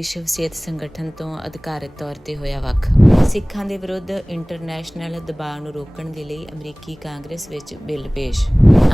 ਵਿਸ਼ਵ ਸਿਹਤ ਸੰਗਠਨ ਤੋਂ ਅਧਿਕਾਰਤ ਤੌਰ ਤੇ ਹੋਇਆ ਵੱਖ। ਸਿੱਖਾਂ ਦੇ ਵਿਰੁੱਧ ਇੰਟਰਨੈਸ਼ਨਲ ਦਬਾਅ ਨੂੰ ਰੋਕਣ ਦੇ ਲਈ ਅਮਰੀਕੀ ਕਾਂਗਰਸ ਵਿੱਚ ਬਿੱਲ ਪੇਸ਼।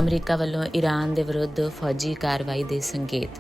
ਅਮਰੀਕਾ ਵੱਲੋਂ ਈਰਾਨ ਦੇ ਵਿਰੁੱਧ ਫੌਜੀ ਕਾਰਵਾਈ ਦੇ ਸੰਕੇਤ।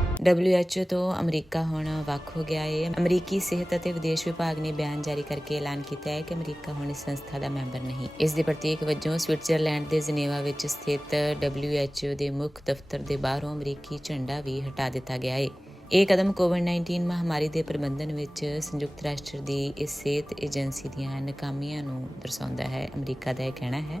WHO ਤੋਂ ਅਮਰੀਕਾ ਹੁਣ ਵੱਖ ਹੋ ਗਿਆ ਹੈ ਅਮਰੀਕੀ ਸਿਹਤ ਅਤੇ ਵਿਦੇਸ਼ ਵਿਭਾਗ ਨੇ ਬਿਆਨ ਜਾਰੀ ਕਰਕੇ ਐਲਾਨ ਕੀਤਾ ਹੈ ਕਿ ਅਮਰੀਕਾ ਹੁਣ ਇਸ ਸੰਸਥਾ ਦਾ ਮੈਂਬਰ ਨਹੀਂ। ਇਸ ਦੇ ਪ੍ਰਤੀਕ ਵਜੋਂ ਸਵਿਟਜ਼ਰਲੈਂਡ ਦੇ ਜਨੇਵਾ ਵਿੱਚ ਸਥਿਤ WHO ਦੇ ਮੁੱਖ ਦਫ਼ਤਰ ਦੇ ਬਾਹਰੋਂ ਅਮਰੀਕੀ ਝੰਡਾ ਵੀ ਹਟਾ ਦਿੱਤਾ ਗਿਆ ਹੈ ਇਹ ਕਦਮ ਕੋਵਿਡ-19 ਮਹਾਮਾਰੀ ਦੇ ਪ੍ਰਬੰਧਨ ਵਿੱਚ ਸੰਯੁਕਤ ਰਾਸ਼ਟਰ ਦੀ ਇਸ ਸਿਹਤ ਏਜੰਸੀ ਦੀਆਂ ਨਾਕਾਮੀਆਂ ਨੂੰ ਦਰਸਾਉਂਦਾ ਹੈ। ਅਮਰੀਕਾ ਦਾ ਇਹ ਕਹਿਣਾ ਹੈ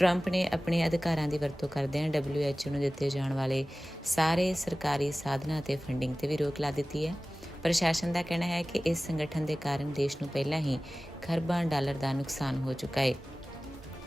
ਟਰੰਪ ਨੇ ਆਪਣੇ ਅਧਿਕਾਰਾਂ ਦੀ ਵਰਤੋਂ ਕਰਦਿਆਂ WHO ਨੂੰ ਦਿੱਤੇ ਜਾਣ ਵਾਲੇ ਸਾਰੇ ਸਰਕਾਰੀ ਸਾਧਨਾਂ ਤੇ ਫੰਡਿੰਗ ਤੇ ਵੀ ਰੋਕ ਲਾ ਦਿੱਤੀ ਹੈ। ਪ੍ਰਸ਼ਾਸਨ ਦਾ ਕਹਿਣਾ ਹੈ ਕਿ ਇਸ ਸੰਗਠਨ ਦੇ ਕਾਰਨ ਦੇਸ਼ ਨੂੰ ਪਹਿਲਾਂ ਹੀ ਖਰਬਾਂ ਡਾਲਰ ਦਾ ਨੁਕਸਾਨ ਹੋ ਚੁੱਕਾ ਹੈ।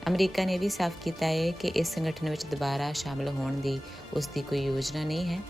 ਅਮਰੀਕਾ ਨੇ ਵੀ ਸਾਫ਼ ਕੀਤਾ ਹੈ ਕਿ ਇਸ ਸੰਗਠਨ ਵਿੱਚ ਦੁਬਾਰਾ ਸ਼ਾਮਲ ਹੋਣ ਦੀ ਉਸ ਦੀ ਕੋਈ ਯੋਜਨਾ ਨਹੀਂ ਹੈ।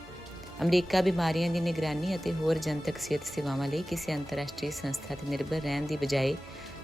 ਅਮਰੀਕਾ ਬਿਮਾਰੀਆਂ ਦੀ ਨਿਗਰਾਨੀ ਅਤੇ ਹੋਰ ਜਨਤਕ ਸਿਹਤ ਸੇਵਾਵਾਂ ਲਈ ਕਿਸੇ ਅੰਤਰਰਾਸ਼ਟਰੀ ਸੰਸਥਾ ਤੇ ਨਿਰਭਰ ਰਹਿਣ ਦੀ ਬਜਾਏ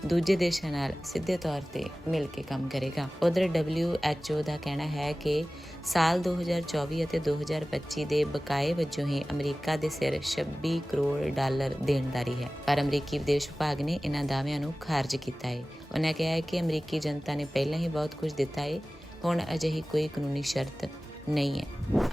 ਦੂਜੇ ਦੇਸ਼ਾਂ ਨਾਲ ਸਿੱਧੇ ਤੌਰ ਤੇ ਮਿਲ ਕੇ ਕੰਮ ਕਰੇਗਾ। ਉਧਰ WHO ਦਾ ਕਹਿਣਾ ਹੈ ਕਿ ਸਾਲ 2024 ਅਤੇ 2025 ਦੇ ਬਕਾਏ ਵਜੋਂ ਹੀ ਅਮਰੀਕਾ ਦੇ ਸਿਰ 26 ਕਰੋੜ ਡਾਲਰ ਦੇਣਦਾਰੀ ਹੈ। ਪਰ ਅਮਰੀਕੀ ਵਿਦੇਸ਼ ਵਿਭਾਗ ਨੇ ਇਹਨਾਂ ਦਾਅਵਿਆਂ ਨੂੰ ਖਾਰਜ ਕੀਤਾ ਹੈ। ਉਹਨਾਂ ਕਿਹਾ ਹੈ ਕਿ ਅਮਰੀਕੀ ਜਨਤਾ ਨੇ ਪਹਿਲਾਂ ਹੀ ਬਹੁਤ ਕੁਝ ਦਿੱਤਾ ਹੈ। ਹੁਣ ਅਜਿਹੀ ਕੋਈ ਕਾਨੂੰਨੀ ਸ਼ਰਤ ਨਹੀਂ ਹੈ।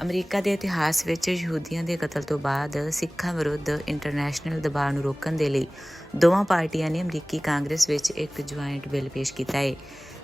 ਅਮਰੀਕਾ ਦੇ ਇਤਿਹਾਸ ਵਿੱਚ ਯਹੂਦੀਆਂ ਦੇ ਕਤਲ ਤੋਂ ਬਾਅਦ ਸਿੱਖਾਂ ਵਿਰੁੱਧ ਇੰਟਰਨੈਸ਼ਨਲ ਦਬਾਅ ਨੂੰ ਰੋਕਣ ਦੇ ਲਈ ਦੋਵਾਂ ਪਾਰਟੀਆਂ ਨੇ ਅਮਰੀਕੀ ਕਾਂਗਰਸ ਵਿੱਚ ਇੱਕ ਜੁਆਇੰਟ ਬਿੱਲ ਪੇਸ਼ ਕੀਤਾ ਹੈ।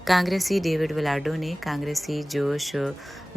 ਕਾਂਗਰਸੀ ਡੇਵਿਡ ਵਲਾਡੋ ਨੇ ਕਾਂਗਰਸੀ ਜੋਸ਼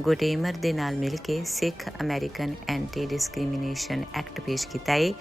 ਗੋਟੇਮਰ ਦੇ ਨਾਲ ਮਿਲ ਕੇ Sikh American anti discrimination act ਪੇਸ਼ ਕੀਤਾ ਹੈ।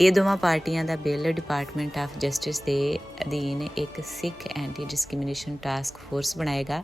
ਇਹ ਦੋਵਾਂ ਪਾਰਟੀਆਂ ਦਾ ਬਿੱਲ ਡਿਪਾਰਟਮੈਂਟ ਆਫ ਜਸਟਿਸ ਦੇ ਅਧੀਨ ਇੱਕ Sikh anti discrimination task force ਬਣਾਏਗਾ।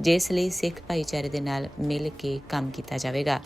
ਜਿਸ ਲਈ ਸਿੱਖ ਭਾਈਚਾਰੇ ਦੇ ਨਾਲ ਮਿਲ ਕੇ ਕੰਮ ਕੀਤਾ ਜਾਵੇਗਾ।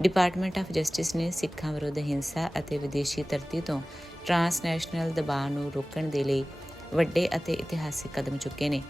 ਡਿਪਾਰਟਮੈਂਟ ਆਫ ਜਸਟਿਸ ਨੇ ਸਿੱਖਾਂ ਵਿਰੁੱਧ ਹਿੰਸਾ ਅਤੇ ਵਿਦੇਸ਼ੀ ਧਰਤੀ ਤੋਂ ਟਰਾਂਸਨੈਸ਼ਨਲ ਦਬਾਅ ਨੂੰ ਰੋਕਣ ਦੇ ਲਈ ਵੱਡੇ ਅਤੇ ਇਤਿਹਾਸਿਕ ਕਦਮ ਚੁੱਕੇ ਨੇ।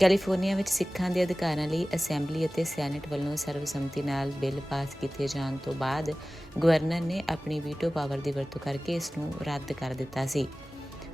ਕੈਲੀਫੋਰਨੀਆ ਵਿੱਚ ਸਿੱਖਾਂ ਦੇ ਅਧਿਕਾਰਾਂ ਲਈ ਅਸੈਂਬਲੀ ਅਤੇ ਸੈਨੇਟ ਵੱਲੋਂ ਸਰਵਸੰਮਤੀ ਨਾਲ ਬਿੱਲ ਪਾਸ ਕੀਤੇ ਜਾਣ ਤੋਂ ਬਾਅਦ ਗਵਰਨਰ ਨੇ ਆਪਣੀ ਵੀਟੋ ਪਾਵਰ ਦੀ ਵਰਤੋਂ ਕਰਕੇ ਇਸ ਨੂੰ ਰੱਦ ਕਰ ਦਿੱਤਾ ਸੀ।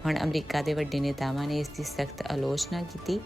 ਹੁਣ ਅਮਰੀਕਾ ਦੇ ਵੱਡੇ ਨੇਤਾਵਾਂ ਨੇ ਇਸ ਦੀ ਸਖਤ ਆਲੋਚਨਾ ਕੀਤੀ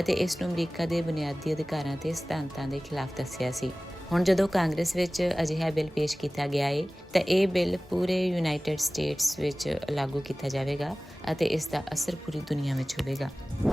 ਅਤੇ ਇਸ ਨੂੰ ਅਮਰੀਕਾ ਦੇ ਬੁਨਿਆਦੀ ਅਧਿਕਾਰਾਂ ਤੇ ਸਿਧਾਂਤਾਂ ਦੇ ਖਿਲਾਫ ਦੱਸਿਆ ਸੀ। ਹੁਣ ਜਦੋਂ ਕਾਂਗਰਸ ਵਿੱਚ ਅਜਿਹਾ ਬਿੱਲ ਪੇਸ਼ ਕੀਤਾ ਗਿਆ ਹੈ ਤਾਂ ਇਹ ਬਿੱਲ ਪੂਰੇ ਯੂਨਾਈਟਿਡ ਸਟੇਟਸ ਵਿੱਚ ਲਾਗੂ ਕੀਤਾ ਜਾਵੇਗਾ ਅਤੇ ਇਸ ਦਾ ਅਸਰ ਪੂਰੀ ਦੁਨੀਆ ਵਿੱਚ ਹੋਵੇਗਾ।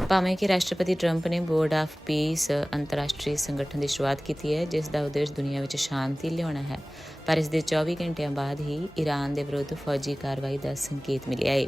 ਭਾਵੇਂ ਕਿ ਰਾਸ਼ਟਰਪਤੀ ਟਰੰਪ ਨੇ ਬੋਰਡ ਆਫ ਪੀਸ ਅੰਤਰਰਾਸ਼ਟਰੀ ਸੰਗਠਨ ਦੀ ਸ਼ੁਰੂਆਤ ਕੀਤੀ ਹੈ, ਜਿਸ ਦਾ ਉਦੇਸ਼ ਦੁਨੀਆ ਵਿੱਚ ਸ਼ਾਂਤੀ ਲਿਆਉਣਾ ਹੈ ਪਰ ਇਸ ਦੇ 24 ਘੰਟਿਆਂ ਬਾਅਦ ਹੀ ਈਰਾਨ ਦੇ ਵਿਰੁੱਧ ਫੌਜੀ ਕਾਰਵਾਈ ਦਾ ਸੰਕੇਤ ਮਿਲਿਆ ਹੈ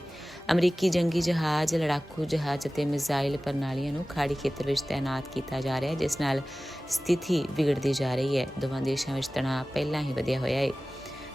ਅਮਰੀਕੀ ਜੰਗੀ ਜਹਾਜ਼, ਲੜਾਕੂ ਜਹਾਜ਼ ਅਤੇ ਮਿਜ਼ਾਈਲ ਪ੍ਰਣਾਲੀਆਂ ਨੂੰ ਖਾੜੀ ਖੇਤਰ ਵਿੱਚ ਤਾਇਨਾਤ ਕੀਤਾ ਜਾ ਰਿਹਾ ਹੈ, ਜਿਸ ਨਾਲ ਸਥਿਤੀ ਵਿਗੜਦੀ ਜਾ ਰਹੀ ਹੈ। ਦੋਵਾਂ ਦੇਸ਼ਾਂ ਵਿੱਚ ਤਣਾਅ ਪਹਿਲਾਂ ਹੀ ਵਧਿਆ ਹੋਇਆ ਹੈ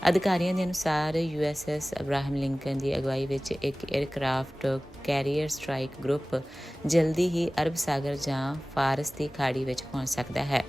ਅਧਿਕਾਰੀਆਂ ਦੇ ਅਨੁਸਾਰ ਯੂਐਸਐਸ ਅਬਰਾਹਮ ਲਿੰਕਨ ਦੀ ਅਗਵਾਈ ਵਿੱਚ ਇੱਕ 에ਅਰਕ੍ਰਾਫਟ ਕੈਰੀਅਰ ਸਟ੍ਰਾਈਕ ਗਰੁੱਪ ਜਲਦੀ ਹੀ ਅਰਬ ਸਾਗਰ ਜਾਂ ਫਾਰਸ ਦੀ ਖਾੜੀ ਵਿੱਚ ਪਹੁੰਚ ਸਕਦਾ ਹੈ।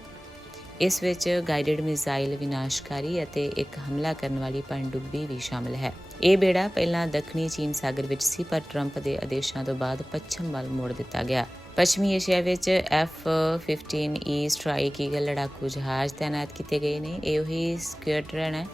ਇਸ ਵਿੱਚ ਗਾਈਡਡ ਮਿਜ਼ਾਈਲ ਵਿਨਾਸ਼ਕਾਰੀ ਅਤੇ ਇੱਕ ਹਮਲਾ ਕਰਨ ਵਾਲੀ ਪਣਡੁੱਬੀ ਵੀ ਸ਼ਾਮਲ ਹੈ। ਇਹ ਬੇੜਾ ਪਹਿਲਾਂ ਦੱਖਣੀ ਚੀਨ ਸਾਗਰ ਵਿੱਚ ਸੀ, ਪਰ ਟਰੰਪ ਦੇ ਆਦੇਸ਼ਾਂ ਤੋਂ ਬਾਅਦ ਪੱਛਮ ਵੱਲ ਮੋੜ ਦਿੱਤਾ ਗਿਆ। ਪੱਛਮੀ ਏਸ਼ੀਆ ਵਿੱਚ F-15E ਸਟ੍ਰਾਈਕ ਈਗਲ ਲੜਾਕੂ ਜਹਾਜ਼ ਤਾਇਨਾਤ ਕੀਤੇ ਗਏ ਨੇ। ਇਹ ਉਹੀ ਸਕੁਐਡਰਨ ਹੈ,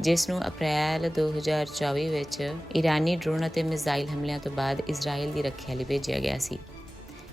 ਜਿਸ ਨੂੰ ਅਪ੍ਰੈਲ 2024 ਵਿੱਚ ਈਰਾਨੀ ਡਰੋਨ ਅਤੇ ਮਿਜ਼ਾਈਲ ਹਮਲਿਆਂ ਤੋਂ ਬਾਅਦ ਇਜ਼ਰਾਈਲ ਦੀ ਰੱਖਿਆ ਲਈ ਭੇਜਿਆ ਗਿਆ ਸੀ।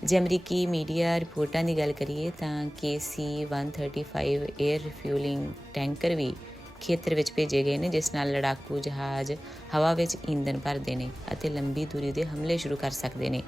ਜੇ ਅਮਰੀਕੀ ਮੀਡੀਆ ਰਿਪੋਰਟਾਂ ਦੀ ਗੱਲ ਕਰੀਏ ਤਾਂ KC-135 에ਅਰ ਰਿਫਿਊਲਿੰਗ ਟੈਂਕਰ ਵੀ ਖੇਤਰ ਵਿੱਚ ਭੇਜੇ ਗਏ ਨੇ, ਜਿਸ ਨਾਲ ਲੜਾਕੂ ਜਹਾਜ਼ ਹਵਾ ਵਿੱਚ ਈਂਧਨ ਭਰਦੇ ਨੇ ਅਤੇ ਲੰਬੀ ਦੂਰੀ ਦੇ ਹਮਲੇ ਸ਼ੁਰੂ ਕਰ ਸਕਦੇ ਨੇ।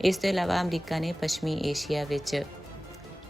ਇਸ ਤੋਂ ਇਲਾਵਾ ਅਮਰੀਕਾ ਨੇ ਪੱਛਮੀ ਏਸ਼ੀਆ ਵਿੱਚ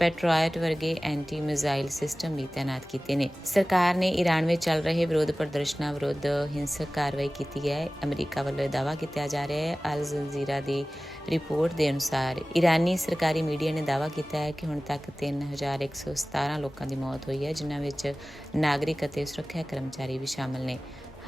ਪੈਟਰਾਇਟ ਵਰਗੇ ਐਂਟੀ ਮਿਜ਼ਾਈਲ ਸਿਸਟਮ ਵੀ ਤਾਇਨਾਤ ਕੀਤੇ ਨੇ। ਸਰਕਾਰ ਨੇ ਈਰਾਨ ਵਿੱਚ ਚੱਲ ਰਹੇ ਵਿਰੋਧ ਪ੍ਰਦਰਸ਼ਨਾਂ ਵਿਰੁੱਧ ਹਿੰਸਕ ਕਾਰਵਾਈ ਕੀਤੀ ਹੈ। ਅਮਰੀਕਾ ਵੱਲੋਂ ਇਹ ਦਾਅਵਾ ਕੀਤਾ ਜਾ ਰਿਹਾ ਹੈ। ਅਲ ਜ਼ਲਜ਼ੀਰਾ ਦੀ ਰਿਪੋਰਟ ਦੇ ਅਨੁਸਾਰ ਈਰਾਨੀ ਸਰਕਾਰੀ ਮੀਡੀਆ ਨੇ ਦਾਅਵਾ ਕੀਤਾ ਹੈ ਕਿ ਹੁਣ ਤੱਕ 3117 ਲੋਕਾਂ ਦੀ ਮੌਤ ਹੋਈ ਹੈ, ਜਿਨ੍ਹਾਂ ਵਿੱਚ ਨਾਗਰਿਕ ਅਤੇ ਸੁਰੱਖਿਆ ਕਰਮਚਾਰੀ ਵੀ ਸ਼ਾਮਲ ਨੇ।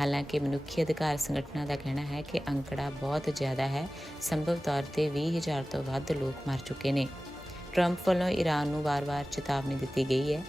ਹਾਲਾਂਕਿ ਮਨੁੱਖੀ ਅਧਿਕਾਰ ਸੰਗਠਨਾਂ ਦਾ ਕਹਿਣਾ ਹੈ ਕਿ ਅੰਕੜਾ ਬਹੁਤ ਜ਼ਿਆਦਾ ਹੈ। ਸੰਭਵ ਤੌਰ ਤੇ 20000 ਤੋਂ ਵੱਧ ਲੋਕ ਮਰ ਚੁੱਕੇ ਨੇ। ਟਰੰਪ ਵੱਲੋਂ ਈਰਾਨ ਨੂੰ ਵਾਰ-ਵਾਰ ਚੇਤਾਵਨੀ ਦਿੱਤੀ ਗਈ ਹੈ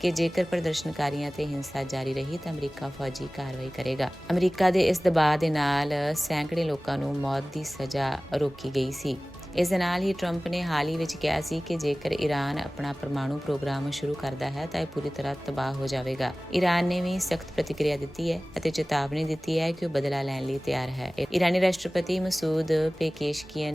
ਕਿ ਜੇਕਰ ਪ੍ਰਦਰਸ਼ਨਕਾਰੀਆਂ ਤੇ ਹਿੰਸਾ ਜਾਰੀ ਰਹੀ ਤਾਂ ਅਮਰੀਕਾ ਫੌਜੀ ਕਾਰਵਾਈ ਕਰੇਗਾ। ਅਮਰੀਕਾ ਦੇ ਇਸ ਦਬਾਅ ਦੇ ਨਾਲ ਸੈਂਕੜੇ ਲੋਕਾਂ ਨੂੰ ਮੌਤ ਦੀ ਸਜ਼ਾ ਰੋਕੀ ਗਈ ਸੀ। ਇਸ ਦੇ ਨਾਲ ਹੀ ਟਰੰਪ ਨੇ ਹਾਲ ਹੀ ਵਿੱਚ ਕਿਹਾ ਸੀ ਕਿ ਜੇਕਰ ਈਰਾਨ ਆਪਣਾ ਪਰਮਾਣੂ ਪ੍ਰੋਗਰਾਮ ਸ਼ੁਰੂ ਕਰਦਾ ਹੈ ਤਾਂ ਇਹ ਪੂਰੀ ਤਰ੍ਹਾਂ ਤਬਾਹ ਹੋ ਜਾਵੇਗਾ। ਈਰਾਨ ਨੇ ਵੀ ਸਖਤ ਪ੍ਰਤੀਕਿਰਿਆ ਦਿੱਤੀ ਹੈ ਅਤੇ ਚੇਤਾਵਨੀ ਦਿੱਤੀ ਹੈ ਕਿ ਉਹ ਬਦਲਾ ਲੈਣ ਲਈ ਤਿਆਰ ਹੈ। ਈਰਾਨੀ ਰਾਸ਼ਟਰਪਤੀ ਮਸੂਦ ਪੇਕੇਸ਼ਕੀਅਨ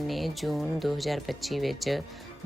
ਨੇ ਜੂਨ 2025 ਵਿੱਚ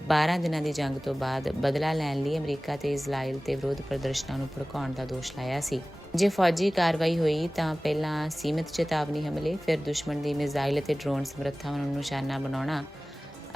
12 ਦਿਨਾਂ ਦੀ ਜੰਗ ਤੋਂ ਬਾਅਦ ਬਦਲਾ ਲੈਣ ਲਈ ਅਮਰੀਕਾ ਤੇ ਇਜ਼ਰਾਈਲ ਤੇ ਵਿਰੋਧ ਪ੍ਰਦਰਸ਼ਨਾਂ ਨੂੰ ਭੜਕਾਉਣ ਦਾ ਦੋਸ਼ ਲਾਇਆ ਸੀ। ਜੇ ਫੌਜੀ ਕਾਰਵਾਈ ਹੋਈ ਤਾਂ ਪਹਿਲਾਂ ਸੀਮਿਤ ਚੇਤਾਵਨੀ ਹਮਲੇ, ਫਿਰ ਦੁਸ਼ਮਣ ਦੀ ਮਿਜ਼ਾਈਲ ਅਤੇ ਡਰੋਨ ਸਮਰੱਥਾਵਾਂ ਨੂੰ ਨਿਸ਼ਾਨਾ ਬਣਾਉਣਾ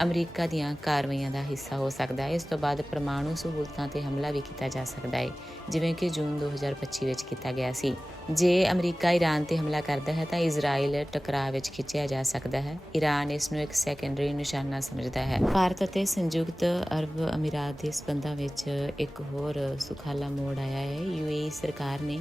ਅਮਰੀਕਾ ਦੀਆਂ ਕਾਰਵਾਈਆਂ ਦਾ ਹਿੱਸਾ ਹੋ ਸਕਦਾ ਹੈ। ਇਸ ਤੋਂ ਬਾਅਦ ਪਰਮਾਣੂ ਸਹੂਲਤਾਂ ਤੇ ਹਮਲਾ ਵੀ ਕੀਤਾ ਜਾ ਸਕਦਾ ਹੈ, ਜਿਵੇਂ ਕਿ ਜੂਨ 2025 ਵਿੱਚ ਕੀਤਾ ਗਿਆ ਸੀ। ਜੇ ਅਮਰੀਕਾ ਈਰਾਨ ਤੇ ਹਮਲਾ ਕਰਦਾ ਹੈ, ਤਾਂ ਇਜ਼ਰਾਈਲ ਟਕਰਾਅ ਵਿੱਚ ਖਿੱਚਿਆ ਜਾ ਸਕਦਾ ਹੈ। ਈਰਾਨ ਇਸ ਨੂੰ ਇੱਕ ਸੈਕੰਡਰੀ ਨਿਸ਼ਾਨਾ ਸਮਝਦਾ ਹੈ। ਭਾਰਤ ਅਤੇ ਸੰਯੁਕਤ ਅਰਬ ਅਮੀਰਾਤ ਦੇ ਸਬੰਧਾਂ ਵਿੱਚ ਇੱਕ ਹੋਰ ਸੁਖਾਲਾ ਮੋੜ ਆਇਆ ਹੈ। ਯੂਏਈ ਸਰਕਾਰ ਨੇ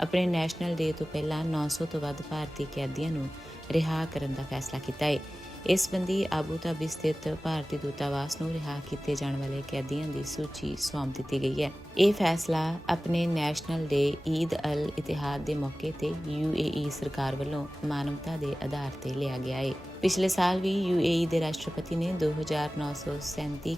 ਆਪਣੇ ਨੈਸ਼ਨਲ ਡੇ ਤੋਂ ਪਹਿਲਾਂ 900 ਤੋਂ ਵੱਧ ਭਾਰਤੀ ਕੈਦੀਆਂ ਨੂੰ ਰਿਹਾ ਕਰਨ ਦਾ ਫੈਸਲਾ ਕੀਤਾ ਹੈ। ਇਸ ਸੰਬੰਧੀ ਆਬੂ ਧਾਬੀ ਸਥਿਤ ਭਾਰਤੀ ਦੂਤਾਵਾਸ ਨੂੰ ਰਿਹਾ ਕੀਤੇ ਜਾਣ ਵਾਲੇ ਕੈਦੀਆਂ ਦੀ ਸੂਚੀ ਸੌਂਪ ਦਿੱਤੀ ਗਈ ਹੈ। ਇਹ ਫੈਸਲਾ ਆਪਣੇ ਨੈਸ਼ਨਲ ਡੇ ਈਦ ਅਲ ਇਤਿਹਾਦ ਦੇ ਮੌਕੇ ਤੇ ਯੂਏਈ ਸਰਕਾਰ ਵੱਲੋਂ ਮਾਨਵਤਾ ਦੇ ਆਧਾਰ ਤੇ ਲਿਆ ਗਿਆ ਹੈ ਪਿਛਲੇ ਸਾਲ ਵੀ ਯੂਏਈ ਦੇ ਰਾਸ਼ਟਰਪਤੀ ਨੇ 2937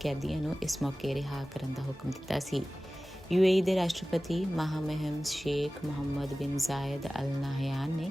ਕੈਦੀਆਂ ਨੂੰ ਇਸ ਮੌਕੇ ਰਿਹਾ ਕਰਨ ਦਾ ਹੁਕਮ ਦਿੱਤਾ ਸੀ। ਯੂਏਈ ਦੇ ਰਾਸ਼ਟਰਪਤੀ ਮਹਾਮਹਿਮ ਸ਼ੇਖ ਮੁਹੰਮਦ ਬਿਨ ਜ਼ਾਇਦ ਅਲ ਨਾਹਯਾਨ ਨੇ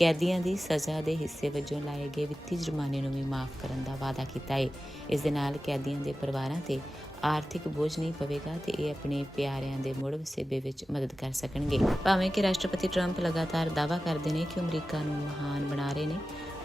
ਕੈਦੀਆਂ ਦੀ ਸਜ਼ਾ ਦੇ ਹਿੱਸੇ ਵਜੋਂ ਲਾਏ ਗਏ ਵਿੱਤੀ ਜੁਰਮਾਨੇ ਨੂੰ ਵੀ ਮਾਫ ਕਰਨ ਦਾ ਵਾਅਦਾ ਕੀਤਾ ਹੈ ਇਸ ਦੇ ਨਾਲ ਕੈਦੀਆਂ ਦੇ ਪਰਿਵਾਰਾਂ ਤੇ ਆਰਥਿਕ ਬੋਝ ਨਹੀਂ ਪਵੇਗਾ ਤੇ ਇਹ ਆਪਣੇ ਪਿਆਰਿਆਂ ਦੇ ਮੁੜ ਵਸੇਬੇ ਵਿੱਚ ਮਦਦ ਕਰ ਸਕਣਗੇ। ਭਾਵੇਂ ਕਿ ਰਾਸ਼ਟਰਪਤੀ ਟਰੰਪ ਲਗਾਤਾਰ ਦਾਅਵਾ ਕਰਦੇ ਨੇ ਕਿ ਅਮਰੀਕਾ ਨੂੰ ਮਹਾਨ ਬਣਾ ਰਹੇ ਨੇ,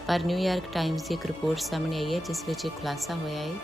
ਪਰ ਨਿਊਯਾਰਕ ਟਾਈਮਜ਼ ਦੀ ਇੱਕ ਰਿਪੋਰਟ ਸਾਹਮਣੇ ਆਈ ਹੈ, ਜਿਸ ਵਿੱਚ ਇਹ ਖੁਲਾਸਾ ਹੋਇਆ ਹੈ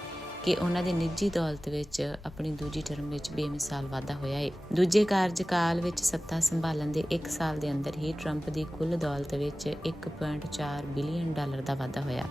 ਕਿ ਉਹਨਾਂ ਦੀ ਨਿੱਜੀ ਦੌਲਤ ਵਿੱਚ ਆਪਣੀ ਦੂਜੀ ਟਰਮ ਵਿੱਚ ਬੇਮਿਸਾਲ ਵਾਧਾ ਹੋਇਆ ਹੈ ਦੂਜੇ ਕਾਰਜਕਾਲ ਵਿੱਚ ਸੱਤਾ ਸੰਭਾਲਣ ਦੇ 1 ਸਾਲ ਦੇ ਅੰਦਰ ਹੀ ਟਰੰਪ ਦੀ ਕੁੱਲ ਦੌਲਤ ਵਿੱਚ 1.4 ਬਿਲੀਅਨ ਡਾਲਰ ਦਾ ਵਾਧਾ ਹੋਇਆ।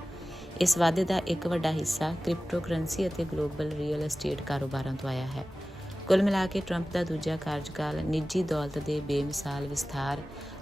ਇਸ ਵਾਧੇ ਦਾ ਇੱਕ ਵੱਡਾ ਹਿੱਸਾ ਕ੍ਰਿਪਟੋਕਰੰਸੀ ਅਤੇ ਗਲੋਬਲ ਰੀਅਲ ਏਸਟੇਟ ਕਾਰੋਬਾਰਾਂ ਤੋਂ ਆਇਆ ਹੈ। ਕੁੱਲ ਮਿਲਾ ਕੇ ਟਰੰਪ ਦਾ ਦੂਜਾ ਕਾਰਜਕਾਲ ਨਿੱਜੀ ਦੌਲਤ ਦੇ ਬੇਮਿਸਾਲ ਵਿਸਥਾਰ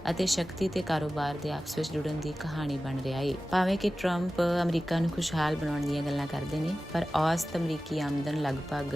ਅਤੇ ਸ਼ਕਤੀ ਤੇ ਕਾਰੋਬਾਰ ਦੇ ਆਪਸ ਵਿੱਚ ਜੁੜਨ ਦੀ ਕਹਾਣੀ ਬਣ ਰਿਹਾ ਹੈ ਭਾਵੇਂ ਕਿ ਟਰੰਪ ਅਮਰੀਕਾ ਨੂੰ ਖੁਸ਼ਹਾਲ ਬਣਾਉਣ ਦੀਆਂ ਗੱਲਾਂ ਕਰਦੇ ਨੇ, ਪਰ ਔਸਤ ਅਮਰੀਕੀ ਆਮਦਨ ਲਗਭਗ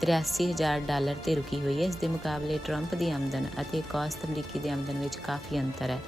83000 ਡਾਲਰ ਤੇ ਰੁਕੀ ਹੋਈ ਹੈ। ਇਸ ਦੇ ਮੁਕਾਬਲੇ ਟਰੰਪ ਦੀ ਆਮਦਨ ਅਤੇ ਇੱਕ ਔਸਤ ਅਮਰੀਕੀ ਦੀ ਆਮਦਨ ਵਿੱਚ ਕਾਫੀ ਅੰਤਰ ਹੈ।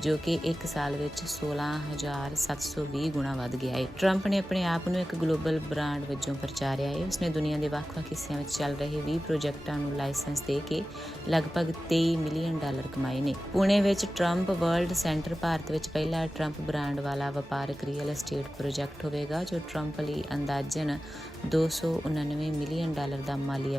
ਜੋ ਕਿ 1 ਸਾਲ ਵਿੱਚ 16720 ਗੁਣਾ ਵੱਧ ਗਿਆ ਹੈ। ਟਰੰਪ ਨੇ ਆਪਣੇ ਆਪ ਨੂੰ ਇੱਕ ਗਲੋਬਲ ਬ੍ਰਾਂਡ ਵਜੋਂ ਪ੍ਰਚਾਰਿਆ ਹੈ। ਉਸਨੇ ਦੁਨੀਆ ਦੇ ਵੱਖ-ਵੱਖ ਹਿੱਸਿਆਂ ਵਿੱਚ ਚੱਲ ਰਹੇ 20 ਪ੍ਰੋਜੈਕਟਾਂ ਨੂੰ ਲਾਇਸੈਂਸ ਦੇ ਕੇ ਲਗਭਗ 23 ਮਿਲੀਅਨ ਡਾਲਰ ਕਮਾਏ ਨੇ। ਪੁਣੇ ਵਿੱਚ ਟਰੰਪ ਵਰਲਡ ਸੈਂਟਰ ਭਾਰਤ ਵਿੱਚ ਪਹਿਲਾ ਟਰੰਪ ਬ੍ਰਾਂਡ ਵਾਲਾ ਵਪਾਰਕ ਰੀਅਲ ਏਸਟੇਟ ਪ੍ਰੋਜੈਕਟ ਹੋਵੇਗਾ, ਜੋ ਟਰੰਪ ਲਈ ਅੰਦਾਜ਼ਨ 299 ਮਿਲੀਅਨ ਡਾਲਰ ਦਾ ਮਾਲੀਆ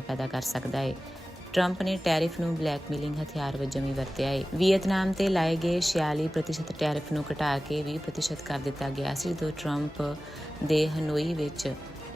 ਪੈਦਾ ਕਰ ਸਕਦਾ ਹੈ। ਟਰੰਪ ਨੇ ਟੈਰਿਫ ਨੂੰ ਬਲੈਕਮੇਲਿੰਗ ਹਥਿਆਰ ਵਜੋਂ ਵੀ ਵਰਤਿਆ ਹੈ ਵੀਅਤਨਾਮ ਤੇ ਲਾਏ ਗਏ 46% ਟੈਰਿਫ ਨੂੰ ਘਟਾ ਕੇ 20% ਕਰ ਦਿੱਤਾ ਗਿਆ ਸੀ ਜਦੋਂ ਟਰੰਪ ਦੇ ਹਨੋਈ ਵਿੱਚ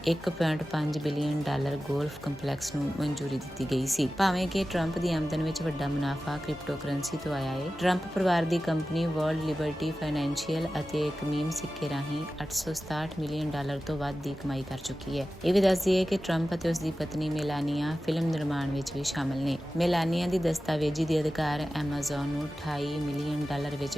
1.5 ਬਿਲੀਅਨ ਡਾਲਰ ਗੋਲਫ ਕੰਪਲੈਕਸ ਨੂੰ ਮਨਜ਼ੂਰੀ ਦਿੱਤੀ ਗਈ ਸੀ। ਭਾਵੇਂ ਕਿ ਟਰੰਪ ਦੀ ਆਮਦਨ ਵਿੱਚ ਵੱਡਾ ਮੁਨਾਫਾ ਕ੍ਰਿਪਟੋਕਰੰਸੀ ਤੋਂ ਆਇਆ ਹੈ ਟਰੰਪ ਪਰਿਵਾਰ ਦੀ ਕੰਪਨੀ ਵਰਲਡ ਲਿਬਰਟੀ ਫਾਈਨੈਂਸ਼ੀਅਲ ਅਤੇ ਇੱਕ ਮੀਮ ਸਿੱਕੇ ਰਾਹੀਂ 867 ਮਿਲੀਅਨ ਡਾਲਰ ਤੋਂ ਵੱਧ ਦੀ ਕਮਾਈ ਕਰ ਚੁੱਕੀ ਹੈ। ਇਹ ਵੀ ਦੱਸਦੀ ਹੈ ਕਿ ਟਰੰਪ ਅਤੇ ਉਸ ਦੀ ਪਤਨੀ ਮੇਲਾਨੀਆ ਫਿਲਮ ਨਿਰਮਾਣ ਵਿੱਚ ਵੀ ਸ਼ਾਮਲ ਨੇ। ਮੇਲਾਨੀਆ ਦੀ ਦਸਤਾਵੇਜ਼ੀ ਦੇ ਅਧਿਕਾਰ Amazon ਨੂੰ 28 ਮਿਲੀਅਨ ਡਾਲਰ ਵਿੱਚ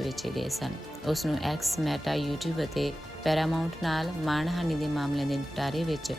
ਵੇਚੇ ਗਏ ਸਨ। ਉਸ ਨੂੰ X, Meta, YouTube ਅਤੇ ਪੈਰਾਮਾਉਂਟ ਨਾਲ ਮਾਣਹਾਨੀ ਦੇ ਮਾਮਲੇ ਦੇ ਨਿਪਟਾਰੇ ਵਿੱਚ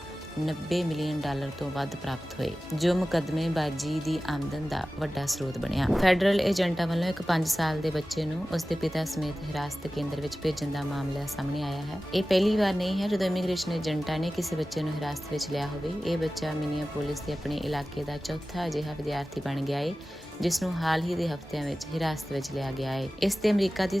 90 ਮਿਲੀਅਨ ਡਾਲਰ ਤੋਂ ਵੱਧ ਪ੍ਰਾਪਤ ਹੋਏ, ਜੋ ਮੁਕੱਦਮੇਬਾਜ਼ੀ ਦੀ ਆਮਦਨ ਦਾ ਵੱਡਾ ਸਰੋਤ ਬਣਿਆ। ਫੈਡਰਲ ਏਜੰਟਾਂ ਵੱਲੋਂ ਇੱਕ 5 ਸਾਲ ਦੇ ਬੱਚੇ ਨੂੰ ਉਸ ਦੇ ਪਿਤਾ ਸਮੇਤ ਹਿਰਾਸਤ ਕੇਂਦਰ ਵਿੱਚ ਭੇਜਣ ਦਾ ਮਾਮਲਾ ਸਾਹਮਣੇ ਆਇਆ ਹੈ। ਇਹ ਪਹਿਲੀ ਵਾਰ ਨਹੀਂ ਹੈ ਜਦੋਂ ਇਮੀਗ੍ਰੇਸ਼ਨ ਏਜੰਟਾਂ ਨੇ ਕਿਸੇ ਬੱਚੇ ਨੂੰ ਹਿਰਾਸਤ ਵਿੱਚ ਲਿਆ ਹੋਵੇ। ਇਹ ਬੱਚਾ ਮਿਨੀਆਪੋਲਿਸ ਦੇ ਆਪਣੇ ਇਲਾਕੇ ਦਾ ਚੌਥਾ ਅਜਿਹਾ ਵਿਦਿਆਰਥੀ ਬਣ ਗਿਆ ਹੈ ਜਿਸ ਨੂੰ ਹਾਲ ਹੀ ਦੇ ਹਫ਼ਤਿਆਂ ਵਿੱਚ ਹਿਰਾਸਤ ਵਿੱਚ ਲਿਆ ਗਿਆ ਹੈ। ਇਸ ਤੇ ਅਮਰੀਕਾ ਦੀ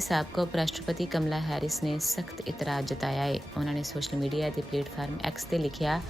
ਸਾਬਕਾ ਉਪ ਰਾਸ਼ਟਰਪਤੀ ਕਮਲਾ ਹੈਰਿਸ ਨੇ ਸਖਤ ਇਤਰਾਜ਼ ਜਤਾਇਆ ਹੈ। ਉਹਨਾਂ ਨੇ ਸੋਸ਼ਲ ਮੀਡੀਆ ਦੇ ਪਲੇਟਫਾਰਮ ਐਕਸ ਤੇ ਲਿਖਿਆ,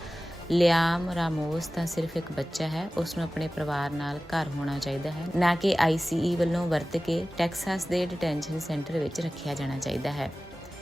ਲਿਆਮ ਰਾਮੋਸ ਤਾਂ ਸਿਰਫ ਇੱਕ ਬੱਚਾ ਹੈ ਉਸ ਨੂੰ ਆਪਣੇ ਪਰਿਵਾਰ ਨਾਲ ਘਰ ਹੋਣਾ ਚਾਹੀਦਾ ਹੈ। ਨਾ ਕਿ ਆਈਸੀਈ ਵੱਲੋਂ ਵਰਤ ਕੇ ਟੈਕਸਾਸ ਦੇ ਡਿਟੈਂਸ਼ਨ ਸੈਂਟਰ ਵਿੱਚ ਰੱਖਿਆ ਜਾਣਾ ਚਾਹੀਦਾ ਹੈ।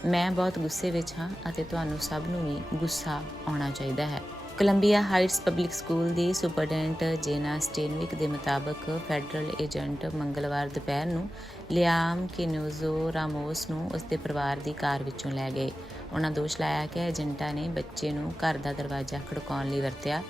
ਮੈਂ ਬਹੁਤ ਗੁੱਸੇ ਵਿੱਚ ਹਾਂ ਅਤੇ ਤੁਹਾਨੂੰ ਸਭ ਨੂੰ ਵੀ ਗੁੱਸਾ ਆਉਣਾ ਚਾਹੀਦਾ ਹੈ। ਕੋਲੰਬੀਆ ਹਾਈਟਸ ਪਬਲਿਕ ਸਕੂਲ ਦੀ ਸੁਪਰਡੈਂਟ ਜੇਨਾ ਸਟੇਨਵਿਕ ਦੇ ਮੁਤਾਬਕ ਫੈਡਰਲ ਏਜੰਟ ਮੰਗਲਵਾਰ ਦੁਪਹਿਰ ਨੂੰ ਲਿਆਮ ਕਿਨੋਜ਼ੋ ਰਾਮੋਸ ਨੂੰ ਉਸ ਦੇ ਪਰਿਵਾਰ ਦੀ ਕਾਰ ਵਿੱਚੋਂ ਲੈ ਗਏ। ਉਹਨਾਂ ਦੋਸ਼ ਲਾਇਆ ਕਿ ਏਜੰਟਾਂ ਨੇ ਬੱਚੇ ਨੂੰ ਘਰ ਦਾ ਦਰਵਾਜ਼ਾ ਖੜਕਾਉਣ ਲਈ ਵਰਤਿਆ,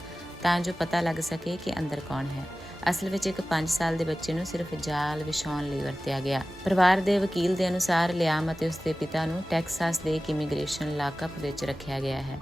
ਤਾਂ ਜੋ ਪਤਾ ਲੱਗ ਸਕੇ ਕਿ ਅੰਦਰ ਕੌਣ ਹੈ। ਅਸਲ ਵਿੱਚ ਇੱਕ 5 ਸਾਲ ਦੇ ਬੱਚੇ ਨੂੰ ਸਿਰਫ ਜਾਲ ਵਿਛਾਉਣ ਲਈ ਵਰਤਿਆ ਗਿਆ। ਪਰਿਵਾਰ ਦੇ ਵਕੀਲ ਦੇ ਅਨੁਸਾਰ ਲਿਆਮ ਅਤੇ ਉਸਦੇ ਪਿਤਾ ਨੂੰ ਟੈਕਸਾਸ ਦੇ ਇੱਕ ਇਮੀਗ੍ਰੇਸ਼ਨ ਲਾਕਅਪ ਵਿੱਚ ਰੱਖਿਆ ਗਿਆ ਹੈ।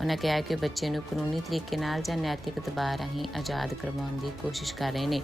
ਉਹਨਾਂ ਕਿਹਾ ਕਿ ਉਹ ਬੱਚੇ ਨੂੰ ਕਾਨੂੰਨੀ ਤਰੀਕੇ ਨਾਲ ਜਾਂ ਨੈਤਿਕ ਦਬਾਅ ਰਾਹੀਂ ਆਜ਼ਾਦ ਕਰਵਾਉਣ ਦੀ ਕੋਸ਼ਿਸ਼ ਕਰ ਰਹੇ ਨੇ।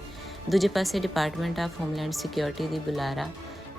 ਦੂਜੇ ਪਾਸੇ ਡਿਪਾਰਟਮੈਂਟ ਆਫ ਹੋਮਲੈਂਡ ਸਿਕਿਉਰਿਟੀ ਦੀ ਬੁਲਾਰਾ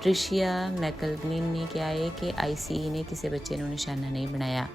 ਟ੍ਰਿਸ਼ੀਆ ਮੈਕਲਗਨਿਨ ਨੇ ਕਿਹਾ ਹੈ ਕਿ ਆਈਸੀਈ ਨੇ ਕਿਸੇ ਬੱਚੇ ਨੂੰ ਨਿਸ਼ਾਨਾ ਨਹੀਂ ਬਣਾਇਆ।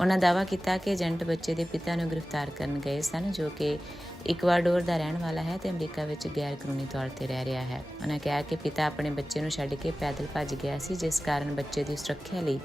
ਉਹਨਾਂ ਦਾਅਵਾ ਕੀਤਾ ਕਿ ਏਜੰਟ ਬੱਚੇ ਦੇ ਪਿਤਾ ਨੂੰ ਗ੍ਰਿਫਤਾਰ ਕਰਨ ਗਏ ਸਨ, ਜੋ ਕਿ ਇਕਵਾਡੋਰ ਦਾ ਰਹਿਣ ਵਾਲਾ ਹੈ ਤੇ ਅਮਰੀਕਾ ਵਿੱਚ ਗੈਰ ਕਾਨੂੰਨੀ ਤੌਰ ਤੇ ਰਹਿ ਰਿਹਾ ਹੈ। ਉਹਨਾਂ ਕਿਹਾ ਕਿ ਪਿਤਾ ਆਪਣੇ ਬੱਚੇ ਨੂੰ ਛੱਡ ਕੇ ਪੈਦਲ ਭੱਜ ਗਿਆ ਸੀ, ਜਿਸ ਕਾਰਨ ਬੱਚੇ ਦੀ ਸੁਰੱਖਿਆ ਲਈ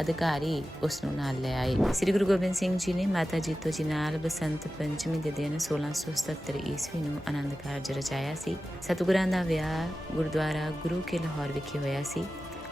ਅਧਿਕਾਰੀ ਉਸ ਨੂੰ ਨਾਲ ਲੈ ਆਏ। ਸ੍ਰੀ ਗੁਰੂ ਗੋਬਿੰਦ ਸਿੰਘ ਜੀ ਨੇ ਮਾਤਾ ਜੀਤੋ ਜੀ ਨਾਲ ਬਸੰਤ ਪੰਚਮੀ ਦੇ ਦਿਨ 1677 ਈਸਵੀ ਨੂੰ ਆਨੰਦ ਕਾਰਜ ਰਚਾਇਆ ਸੀ। ਸਤਿਗੁਰਾਂ ਦਾ ਵਿਆਹ ਗੁਰਦੁਆਰਾ ਗੁਰੂ ਕੇ ਲਾਹੌਰ ਵਿਖੇ ਹੋਇਆ ਸੀ।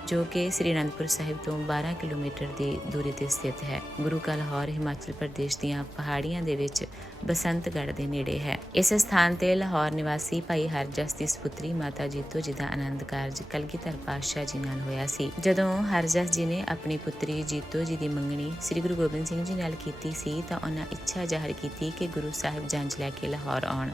ਜੋ ਕਿ ਸ੍ਰੀ ਅਨੰਦਪੁਰ ਸਾਹਿਬ ਤੋਂ 12 ਕਿਲੋਮੀਟਰ ਦੀ ਦੂਰੀ ਤੇ ਸਥਿਤ ਹੈ। ਗੁਰੂ ਕਾ ਲਾਹੌਰ, ਹਿਮਾਚਲ ਪ੍ਰਦੇਸ਼ ਦੀਆਂ ਪਹਾੜੀਆਂ ਦੇ ਵਿੱਚ ਬਸੰਤਗੜ ਦੇ ਨੇੜੇ ਹੈ। ਇਸ ਸਥਾਨ ਤੇ ਲਾਹੌਰ ਨਿਵਾਸੀ ਭਾਈ ਹਰਜਸ ਦੀ ਸੁਪੁੱਤਰੀ ਮਾਤਾ ਜੀਤੋ ਜੀ ਦਾ ਆਨੰਦ ਕਾਰਜ ਕਲਗੀਧਰ ਪਾਤਸ਼ਾਹ ਜੀ ਨਾਲ ਹੋਇਆ ਸੀ। ਜਦੋਂ ਹਰਜਸ ਜੀ ਨੇ ਆਪਣੀ ਪੁੱਤਰੀ ਜੀਤੋ ਜੀ ਦੀ ਮੰਗਣੀ ਸ੍ਰੀ ਗੁਰੂ ਗੋਬਿੰਦ ਸਿੰਘ ਜੀ ਨਾਲ ਕੀਤੀ ਸੀ ਤਾਂ ਉਹਨਾਂ ਇੱਛਾ ਜ਼ਾਹਰ ਕੀਤੀ ਕਿ ਗੁਰੂ ਸਾਹਿਬ ਜੰਜ ਲੈ ਕੇ ਲਾਹੌਰ ਆਉਣ।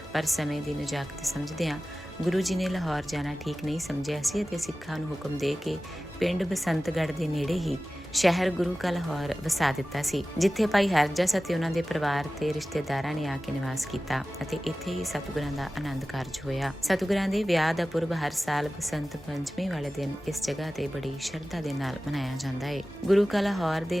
ਪਰ ਸਮੇਂ ਦੀ ਨਜਾਕਤ ਸਮਝਦਿਆਂ ਗੁਰੂ ਜੀ ਨੇ ਲਾਹੌਰ ਜਾਣਾ ਠੀਕ ਨਹੀਂ ਸਮਝਿਆ ਸੀ ਅਤੇ ਸਿੱਖਾਂ ਨੂੰ ਹੁਕਮ ਦੇ ਕੇ ਪਿੰਡ ਬਸੰਤਗੜ੍ਹ ਦੇ ਨੇੜੇ ਹੀ ਸ਼ਹਿਰ ਗੁਰੂ ਕਾ ਲਾਹੌਰ ਵਸਾ ਦਿੱਤਾ ਸੀ, ਜਿੱਥੇ ਭਾਈ ਹਰਜਸ ਅਤੇ ਉਹਨਾਂ ਦੇ ਪਰਿਵਾਰ ਤੇ ਰਿਸ਼ਤੇਦਾਰਾਂ ਨੇ ਆ ਕੇ ਨਿਵਾਸ ਕੀਤਾ ਅਤੇ ਇੱਥੇ ਹੀ ਸਤਿਗੁਰਾਂ ਦਾ ਆਨੰਦ ਕਾਰਜ ਹੋਇਆ। ਸਤਿਗੁਰਾਂ ਦੇ ਵਿਆਹ ਦਾ ਪੁਰਬ ਹਰ ਸਾਲ ਬਸੰਤ ਪੰਚਮੀ ਵਾਲੇ ਦਿਨ ਇਸ ਜਗ੍ਹਾ ਤੇ ਬੜੀ ਸ਼ਰਧਾ ਦੇ ਨਾਲ ਮਨਾਇਆ ਜਾਂਦਾ ਹੈ ਗੁਰੂ ਕਾ ਲਾਹੌਰ ਦੇ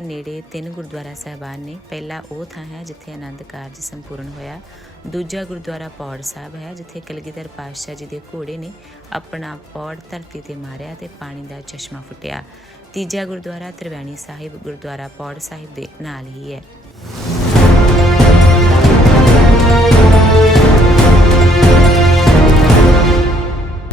ਨੇੜੇ ਤਿੰਨ ਗੁਰਦੁਆਰਾ ਸਾਹਿਬਾਨ ਨੇ, ਪਹਿਲਾ ਉਹ ਥਾਂ ਹੈ ਜਿੱਥੇ ਆਨੰਦ ਕਾਰਜ ਸੰਪੂਰਨ ਹੋਇਆ, ਦੂਜਾ ਗੁਰਦੁਆਰਾ ਪੌੜ ਸਾਹਿਬ ਹੈ ਜਿੱਥੇ ਕਲਗੀਧਰ ਪਾਤਸ਼ਾਹ ਜੀ ਦੇ ਘੋੜੇ ਨੇ ਆਪਣਾ ਪੌੜ ਧਰਤੀ ਤੇ ਮਾਰਿਆ ਤੇ ਪਾਣੀ ਦਾ ਚਸ਼ਮਾ ਫੁੱਟਿਆ। ਤੀਜਾ ਗੁਰਦੁਆਰਾ ਤ੍ਰਿਵੇਣੀ ਸਾਹਿਬ, ਗੁਰਦੁਆਰਾ ਪੌੜ ਸਾਹਿਬ ਦੇ ਨਾਲ ਹੀ ਹੈ।